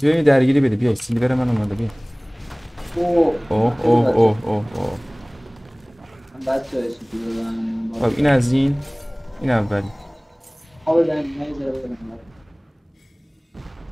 بیا درگیری بده. بیا سیلور من اومده. بیا. اوه. اوه اوه اوه اوه اوه. خب این از این. این اولی.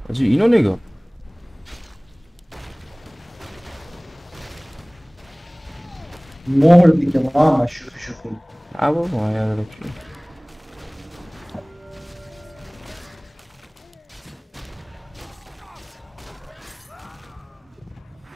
آجی اینو نگاه. مردی که ما هم شوخی شوخی. نه بابا یادم کی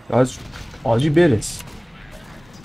آج آجی برس.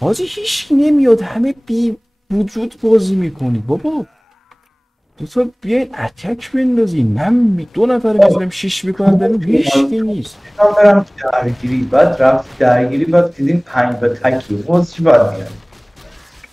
آجی هیچ نمیاد همه بی وجود بازی می‌کنی. بابا دو تا بیاین اتک بندازین من دو نفر می‌زنم شیش می‌کنم داریم هیچکی نیست من برم درگیری بعد رفت درگیری بعد دیدیم پنج به تکی باز چی باید میگن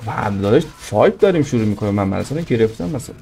و هم دارش فایت داریم شروع می‌کنه من مثلا گرفتم مثلا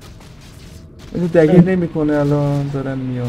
مثلا دگیر نمی‌کنه الان دارم میاد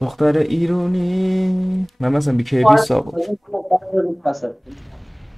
دختر ایرونی من مثلا بی کی بی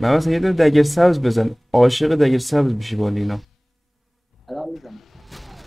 من مثلا یه دونه دگر سبز بزن. عاشق دگر سبز میشی با لینا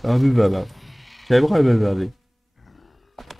آبی ببرم کی بخوای ببری؟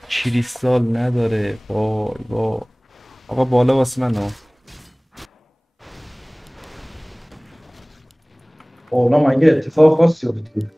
کریستال نداره. وای وای. آقا بالا واسه من ها. اونا مگه اتفاق خاصی افتاد؟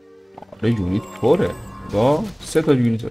آره یونیت پره با سه تا یونیت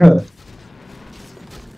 هست.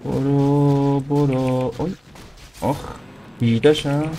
برو برو. آی آخ. هیدش هم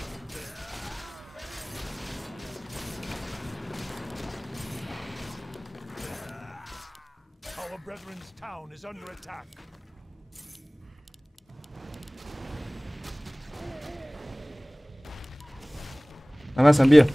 اصلا بیا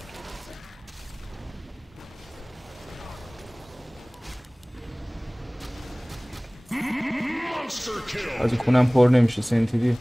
از این خونم پر نمیشه سنتری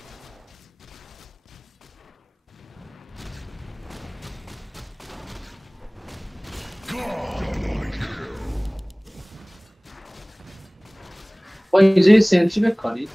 با اینجا سنتری بکنید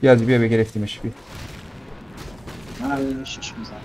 بیا از بیا بگرفتیمش بیا. من شیش می‌زنم.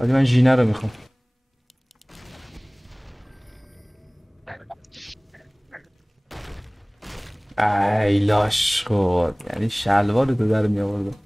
از من ژینه رو می‌خوام. ای لاش خود یعنی شلوار تو در می آوردم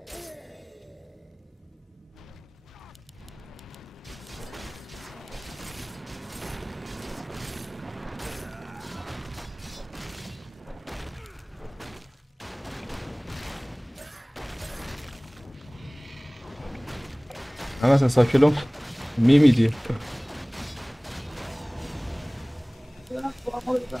برم خودم رو بزنم.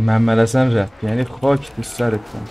محمد حسن رفت. یعنی خاک تو سرتون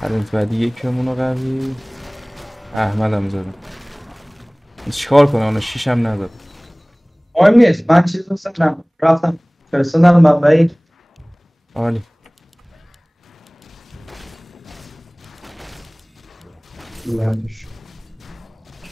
پرنت بعدی یکمونو قوی. احمد هم زدم چیکار کنه اونا شیش هم نداد. مهم نیست من چیز رفتم. فرستادم بمبئی عالی.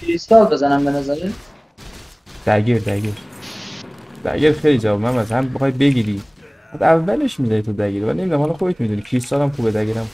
کریستال بزنم به نظره دگیر دگیر دگیر خیلی جواب من مثلا هم بخوای بگیری. اولش می‌دهی تو دگیر ولی نمی‌دونم حالا خودت می‌دونی. کریستال هم خوبه دگیرم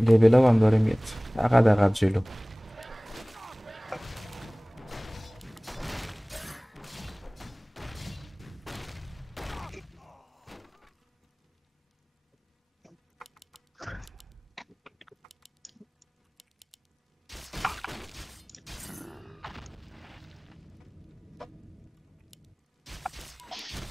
لیبل هم داره میاد. عقد عقب جلو.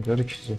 داره چیزه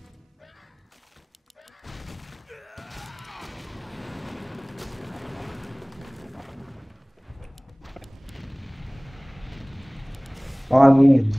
آمین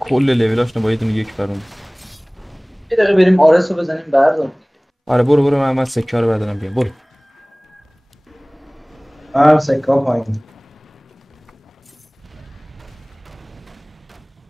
کل لیبلاش با یه دونه یک برون یه دقیقه بریم آرس رو بزنیم بردار آره برو برو من من سکه رو بدنم بیام برو هر سکه ها پایین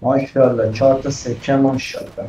ماشاءالله چهار تا سکه ماشاءالله.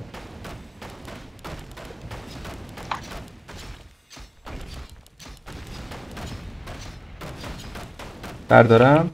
بردارم؟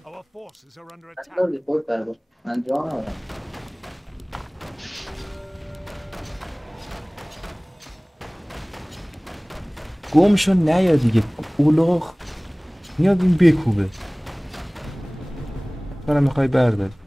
من جا ندارم. گم شو نیا دیگه. اولاغ میاد این بکوبه. منم می‌خوای برداری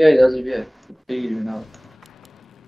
بیایید از بیاید بگیریم اینا.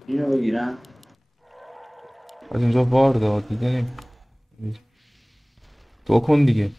اینو بگیرم. از اینجا وار داد نمی- تو کن دیگه.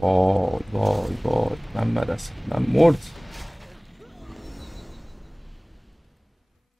وای وای وای. محمد اصلا من مرد.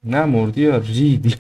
نه مردی یا ریدی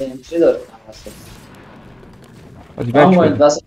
انتری داره؟ بده وسط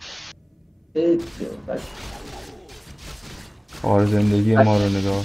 آره زندگی ما رو نگاه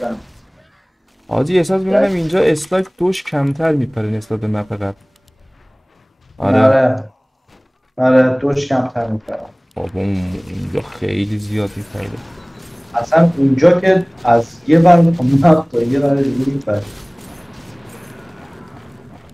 برم. حاجی احساس می‌کنم اینجا اسلاک دوش کمتر میپره نسبت به مپ قبل. آره. آره. آره دوش کمتر میپرم بابا اینجا خیلی زیاد میپره. اصلا اونجا که از یه بر می‌خوام تا یه بر دیگه میپره.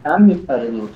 کم میپره دور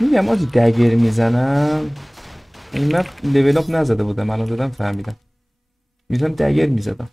میگم آجی دگر می‌زنم این مپ لیول اپ نزده بودم الان زدم فهمیدم. می‌تونم دگر می‌زدم.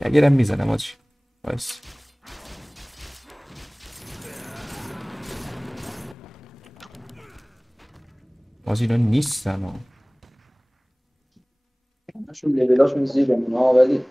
دگرم می‌زنم آجی. وایس آجی اینا نیستن ها. همشون لیبلاشون زیر ها ولی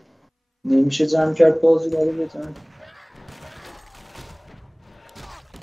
نمیشه جمع کرد بازی داره بتن.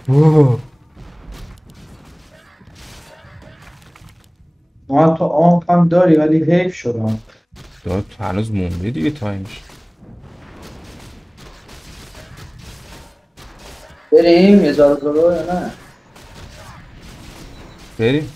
اوه. ما تو آن هم داری ولی حیف شدم. داد. هنوز مونده دیگه تایمش. بریم یه زارو زارو یا نه؟ بریم.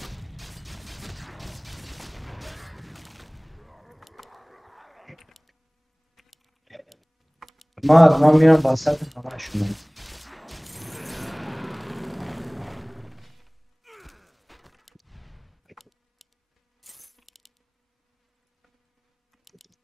ما ما میرم وسط همشون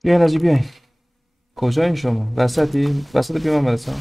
بیاین آجی بیاین. کجا این شما؟ وسطی وسط بیا من برسم.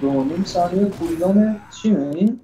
دو نیم ثانیه کولدانه چی میگی؟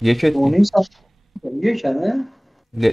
یکت دو نیم ثانیه؟ ل...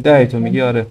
ده تو میگی آره.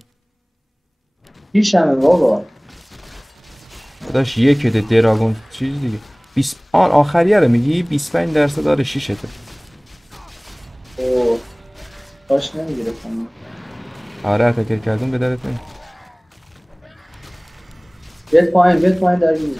هیچ همه بابا. داشت یکت دراگون چیز دیگه. 20 آن آخریه رو میگی؟ 25 درصد آره 6 ته اوه کاش نمی‌گرفتم آره اتکر کردون به درت نمی‌خوره. بیت پایین بیت پایین در گیر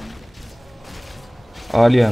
عالی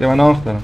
یه من آخ دارم.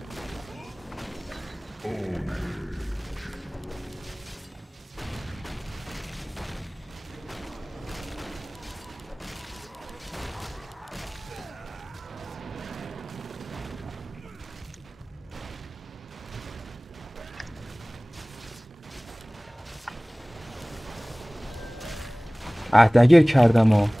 اه دگر کردم ها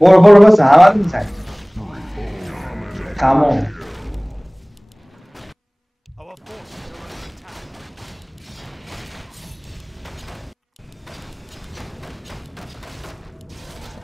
برو برو بس همه رو می‌زنی تمام Our forces are under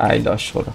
attack. ای لاش خورم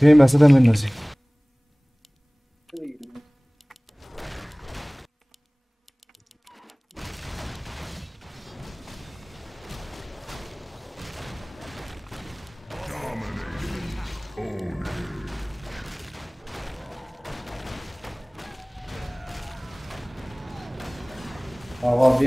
بیایم وسط هم بندازیم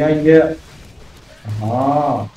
بیاین یه آها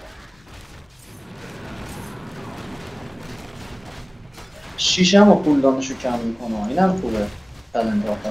شیش هم کولدانشو کم می‌کنه اینم خوبه تلنت آخر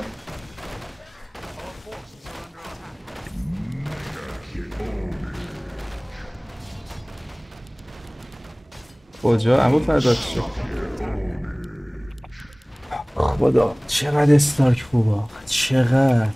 کجا اما فرداد شد خدا چقدر استارک خوبه. چقدر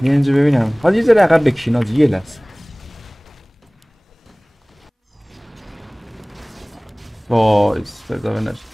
بیا اینجا ببینم. حالا یه ذره عقب بکشین آجی یه لحظه. وایس بذار نشه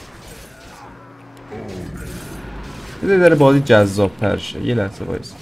یه ذره بازی جذاب تر شه. یه لحظه وایس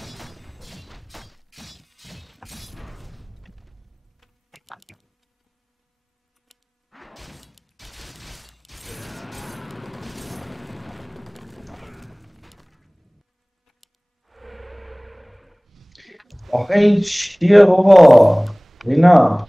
آخه این چیه بابا؟ اینا.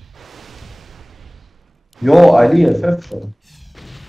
یا علی افف شد.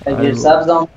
اگر سبزم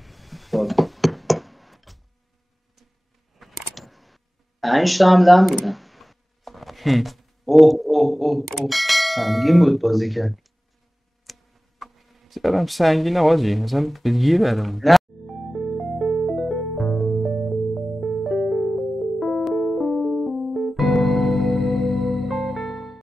پنج تا هم لم بودن. اوه اوه اوه اوه. سنگین بود بازی کرد. زیادم سنگین نه حاجی مثلا به گیر بره